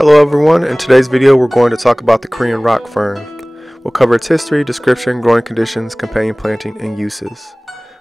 Hello everyone, in today's video we're going to talk about the Korean rock fern. We'll cover its history, description, growing conditions, companion planting, and uses.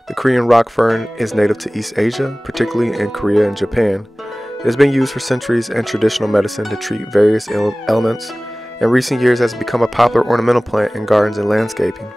The Korean rock fern is native to East Asia, particularly in Korea and Japan. It has been used for centuries in traditional medicine to treat various ailments. In recent years has become a popular ornamental plant in gardens and landscaping.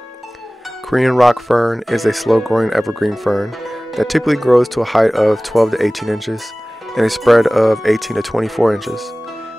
Korean rock fern is a slow-growing evergreen fern that typically grows to a height of 12 to 18 inches and a spread of 18 to 24 inches.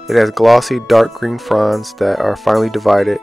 It has glossy dark green fronds that are finely divided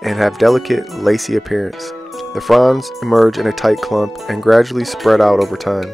and have delicate lacy appearance. The fronds emerge in a tight clump and gradually spread out over time.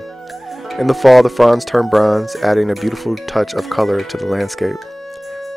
In the fall, the fronds turn bronze, adding a beautiful touch of color to the landscape.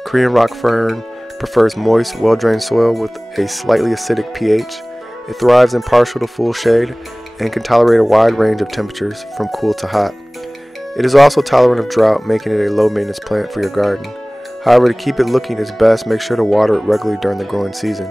Korean rock fern prefers moist, well-drained soil with a slightly acidic pH. It thrives in partial to full shade and can tolerate a wide range of temperatures from cool to hot. It is also tolerant of drought, making it a low maintenance plant for your garden. However, to keep it looking its best, make sure to water it regularly during the growing season.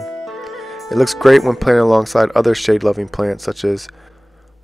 It looks great when planted alongside other shade-loving plants such as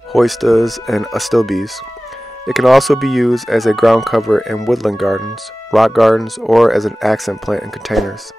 hostas and astilbes. It can also be used as a ground cover in woodland gardens, rock gardens, or as an accent plant in containers.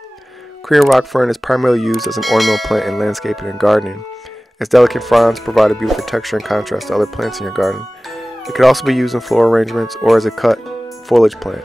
Korean rock fern is primarily used as an ornamental plant in landscaping and gardening. Its delicate fronds provide a beautiful texture and contrast to other plants in your garden. It can also be used in floral arrangements or as a cut foliage plant.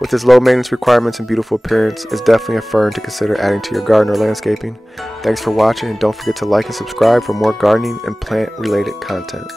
With its low maintenance requirements and beautiful appearance, it's definitely a fern to consider adding to your garden or landscaping. Thanks for watching and don't forget to like and subscribe for more gardening and plant related content.